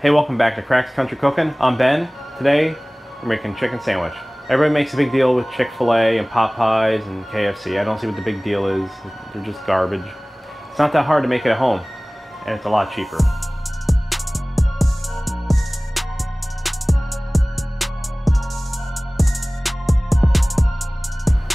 Hey, welcome back to Krack's Country Cooking. I'm Ben. Today, we're making chicken sandwich. Everybody makes a big deal with Chick-fil-A and Popeyes and KFC. I don't see what the big deal is. They're just garbage. It's not that hard to make it at home, and it's a lot cheaper.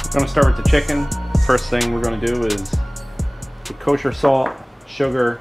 We're gonna start with the chicken. First thing we're gonna do is the kosher salt, sugar,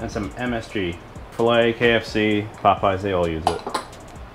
and some MSG. Filet, KFC, Popeyes, they all use it.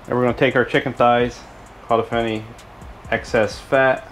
And we're gonna take our chicken thighs, cut off any excess fat.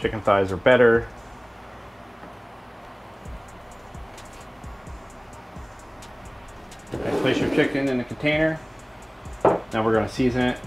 Chicken thighs are better. And place your chicken in a container. Now we're gonna season it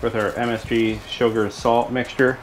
with our MSG sugar and salt mixture.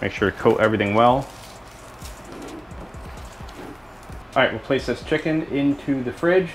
Make sure to coat everything well. All right, we'll place this chicken into the fridge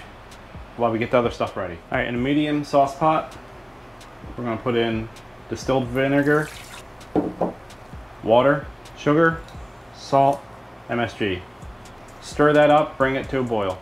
while we get the other stuff ready. All right, in a medium sauce pot, we're gonna put in distilled vinegar, water, sugar, salt, MSG. Stir that up, bring it to a boil.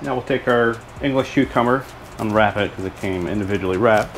Now we'll take our English cucumber, unwrap it because it came individually wrapped.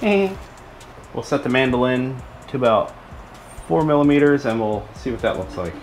we'll set the mandolin to about four millimeters and we'll see what that looks like.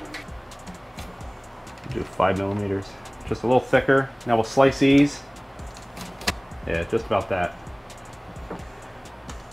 Do five millimeters, just a little thicker. Now we'll slice these. Yeah, just about that.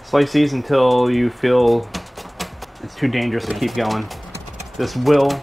Slice these until you feel it's too dangerous to keep going. This will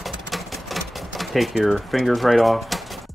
take your fingers right off.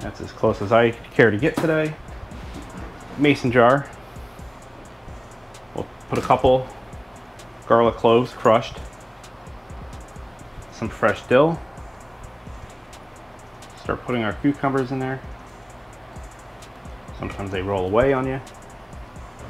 That's as close as I care to get today. Mason jar. We'll put a couple garlic cloves crushed. Some fresh dill. Start putting our cucumbers in there. Sometimes they roll away on you.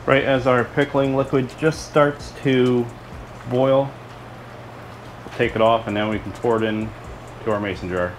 Right as our pickling liquid just starts to boil, take it off and then we can pour it in to our mason jar.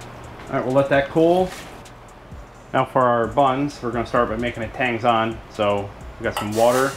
All right, we'll let that cool. Now for our buns, we're gonna start by making a tangzhong. So we got some water,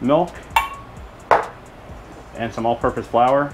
milk, and some all-purpose flour.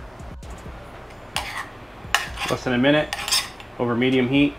Less than a minute over medium heat.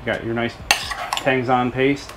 You got your nice tangzhong paste.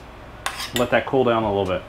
Let that cool down a little bit.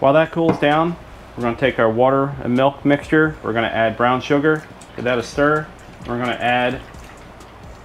While that cools down, we're gonna take our water and milk mixture. We're gonna add brown sugar, give that a stir. We're gonna add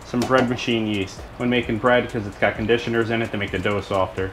some bread machine yeast when making bread because it's got conditioners in it to make the dough softer.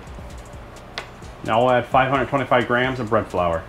Now we'll add 525 grams of bread flour.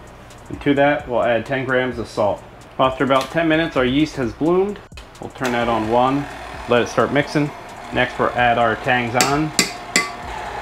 And to that, we'll add 10 grams of salt. After about 10 minutes, our yeast has bloomed. We'll turn that on one, let it start mixing. Next, we'll add our tangzhong.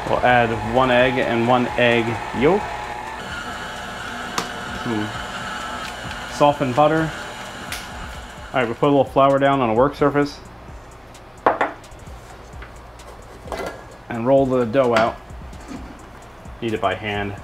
We'll add one egg and one egg yolk. Hmm. Some softened butter. All right, we'll put a little flour down on a work surface. And roll the dough out. Knead it by hand.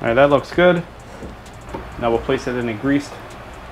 All right, that looks good. Now we'll place it in a greased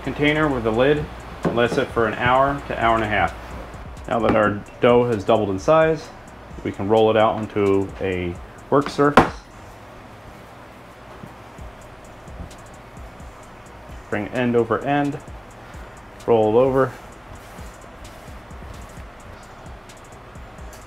container with a lid and let it sit for an hour to hour and a half. Now that our dough has doubled in size, we can roll it out onto a work surface. Bring end over end, roll over.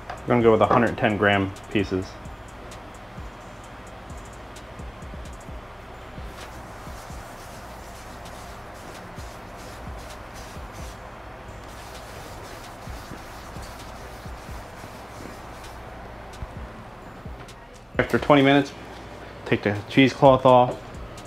We're gonna go with 110 gram pieces. After 20 minutes, take the cheesecloth off.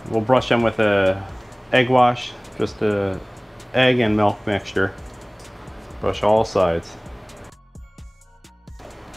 We'll brush them with a egg wash, just a egg and milk mixture. Brush all sides.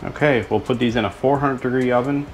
Okay, we'll put these in a 400 degree oven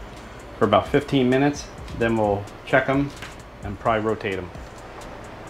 for about 15 minutes. Then we'll check them and probably rotate them.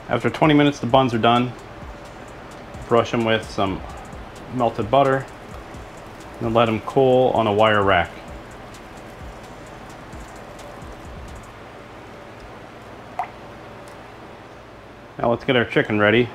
After 20 minutes, the buns are done. Brush them with some melted butter and let them cool on a wire rack. Now let's get our chicken ready.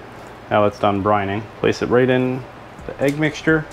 Now it's done brining. Place it right in the egg mixture.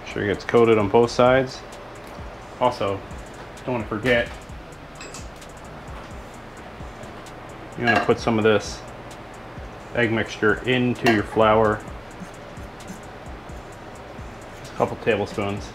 Make sure it gets coated on both sides. Also, don't want to forget, you want to put some of this egg mixture into your flour. Just a couple tablespoons.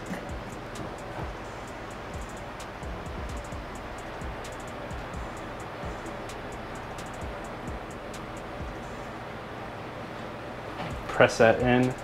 Press that in.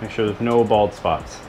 Make sure there's no bald spots.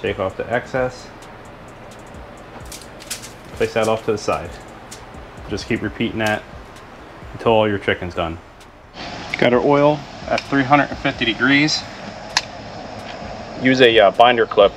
Shake off the excess. Place that off to the side. Just keep repeating that until all your chicken's done. Got our oil at 350 degrees. Use a uh, binder clip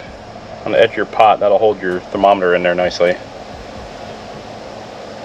on the edge of your pot. That'll hold your thermometer in there nicely.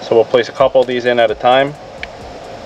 So we'll place a couple of these in at a time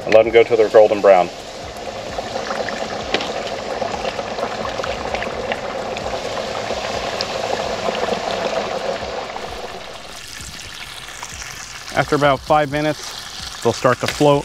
and let them go till they're golden brown. After about five minutes, they'll start to float.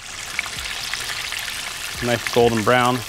Nice golden brown.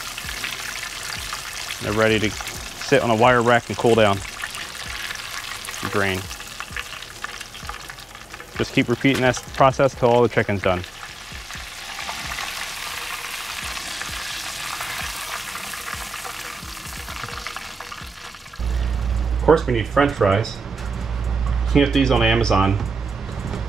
They're ready to sit on a wire rack and cool down. Drain. Just keep repeating this process till all the chicken's done. Of course we need french fries. You can get these on Amazon.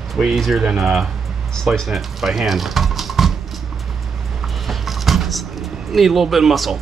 It's way easier than uh, slicing it by hand. Need a little bit of muscle.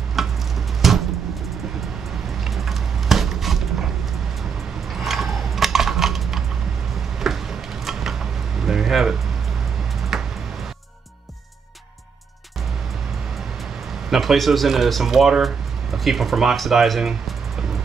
Now place those into some water. I'll keep them from oxidizing.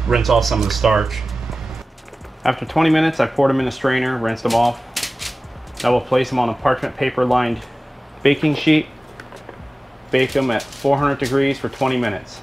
Rinse off some of the starch. After 20 minutes, I poured them in a strainer, rinsed them off. Now we'll place them on a parchment paper lined baking sheet. Bake them at 400 degrees for 20 minutes.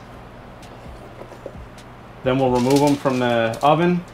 Then we'll remove them from the oven.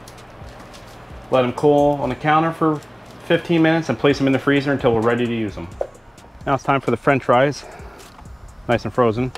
Let them cool on the counter for 15 minutes and place them in the freezer until we're ready to use them. Now it's time for the french fries. Nice and frozen.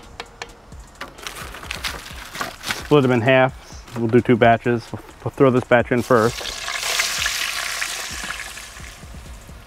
Split them in half. We'll do two batches. We'll, we'll throw this batch in first.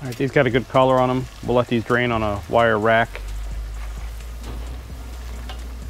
All right, these got a good color on them. We'll let these drain on a wire rack.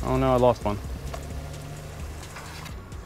Oh no, I lost one.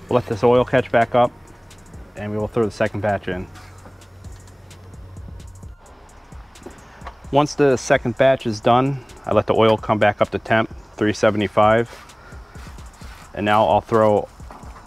We'll let this oil catch back up and we will throw the second batch in. Once the second batch is done, I let the oil come back up to temp, 375. And now I'll throw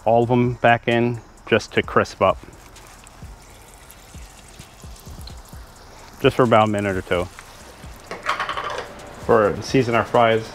all of them back in just to crisp up. Just for about a minute or two. For season our fries,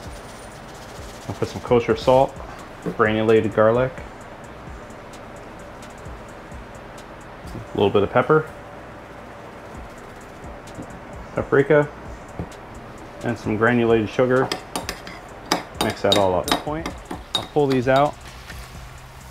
I'll put some kosher salt, granulated garlic, a little bit of pepper, paprika, and some granulated sugar. Mix that all up. Point, I'll pull these out,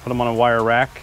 put them on a wire rack.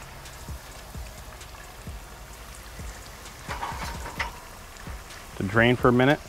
To drain for a minute.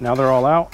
Now they're all out.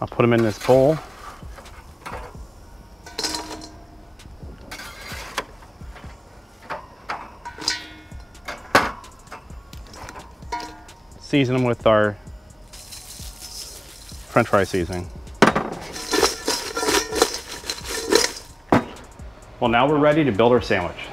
I'll put them in this bowl. Season them with our french fry seasoning. Well, now we're ready to build our sandwich.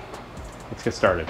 Let's get started.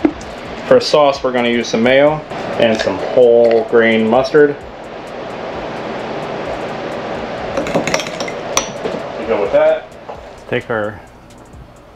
For a sauce, we're going to use some mayo and some whole grain mustard. We go with that. Take our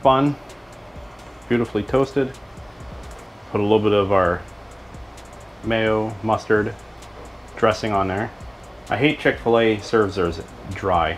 bun, beautifully toasted. Put a little bit of our mayo, mustard, dressing on there. I hate Chick-fil-A serves theirs dry.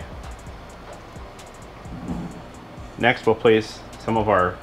Next we'll place some of our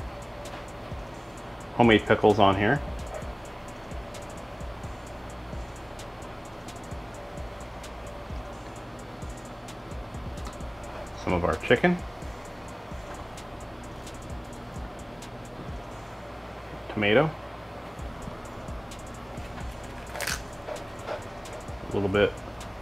homemade pickles on here. Some of our chicken. Tomato. A little bit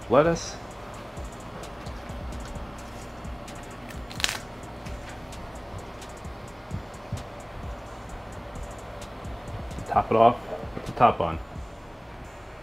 lettuce. Top it off with the top on.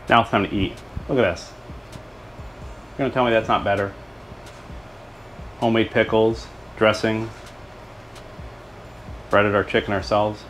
Now it's time to eat. Look at this. You're gonna tell me that's not better? Homemade pickles, dressing, breaded our chicken ourselves.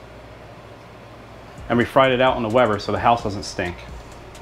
And we fried it out on the Weber so the house doesn't stink,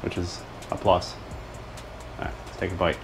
which is a plus. All right, let's take a bite.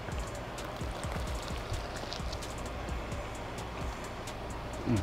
Mm.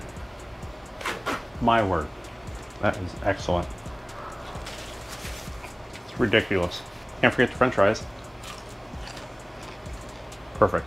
My word, that is excellent. It's ridiculous. Can't forget the french fries. Perfect.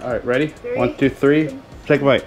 All right, ready? Three. One, two, three. Take a bite.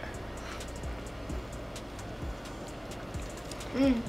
It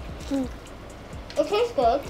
tastes good.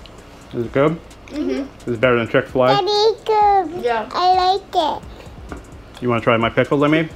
Is it good? Mm-hmm. Is it better than Chick-fil-A? Daddy, good. Yeah. I like it. You want to try my pickle I made?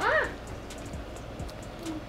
Ah.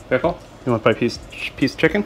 Pickle? You want to buy a piece, piece of chicken?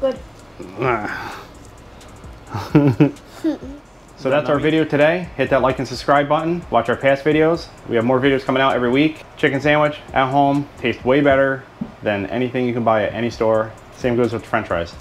Good. So that's our video today. Hit that like and subscribe button. Watch our past videos. We have more videos coming out every week. Chicken sandwich at home tastes way better than anything you can buy at any store. Same goes with french fries.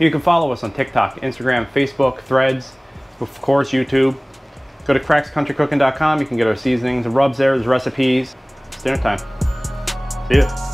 You can follow us on TikTok, Instagram, Facebook, Threads, of course YouTube. Go to krackscountrycooking.com. You can get our seasonings and rubs there. There's recipes. It's dinner time. See ya.